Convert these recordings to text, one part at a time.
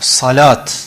Salat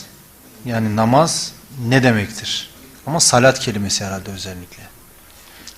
yani namaz ne demektir? Ama salat kelimesi herhalde özellikle.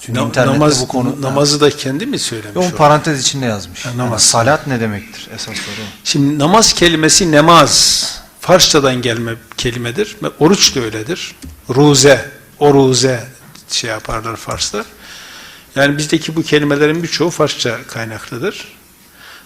Çünkü Na- internette namaz, bu konu namazı da kendi mi söylemiş? O? parantez içinde yazmış. Ha, Yani namaz. salat ne demektir esas soru. Şimdi namaz kelimesi nemaz. Farsçadan gelme kelimedir. Oruç da öyledir. Ruze, oruze şey yaparlar Farslar. Yani bizdeki bu kelimelerin birçoğu Farsça kaynaklıdır.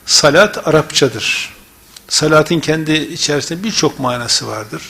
Salat Arapçadır. Salatın kendi içerisinde birçok manası vardır.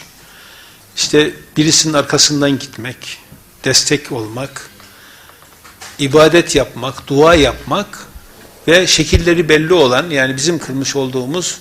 İşte birisinin arkasından gitmek, destek olmak, ibadet yapmak, dua yapmak ve şekilleri belli olan yani bizim kılmış olduğumuz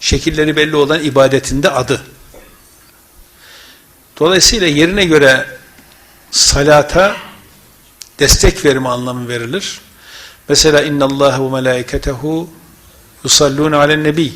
şekilleri belli olan ibadetinde adı. Dolayısıyla yerine göre salata destek verme anlamı verilir. Mesela innallâhe ve melâiketehu yusallûne alen nebi.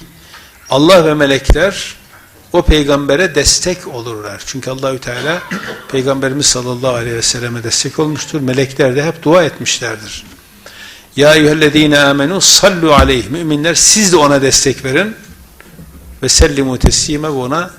Allah ve melekler o peygambere destek olurlar. Çünkü Allahü Teala peygamberimiz sallallahu aleyhi ve selleme destek olmuştur. Melekler de hep dua etmişlerdir. Ya eyyühellezine amenu sallu aleyhi. Müminler siz de ona destek verin. Ve sellimu teslime ve ona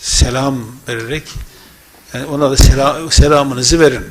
selam vererek yani ona da sela- selamınızı verin.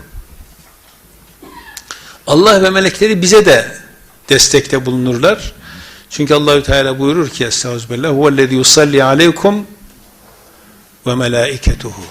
Allah ve melekleri bize de destekte bulunurlar. Çünkü Allahü Teala buyurur ki Estağfirullah huvellezî yusalli aleykum ve melâiketuhu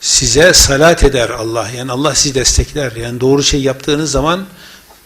size salat eder Allah. Yani Allah sizi destekler. Yani doğru şey yaptığınız zaman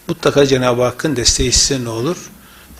mutlaka Cenab-ı Hakk'ın desteği size ne olur?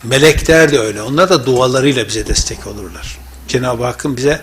Melekler de öyle. Onlar da dualarıyla bize destek olurlar. Cenab-ı Hakk'ın bize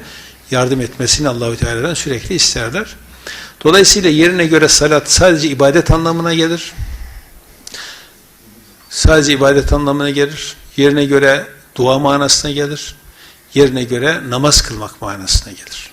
yardım etmesini Allahü Teala'dan sürekli isterler. Dolayısıyla yerine göre salat sadece ibadet anlamına gelir. Sadece ibadet anlamına gelir. Yerine göre dua manasına gelir. Yerine göre namaz kılmak manasına gelir.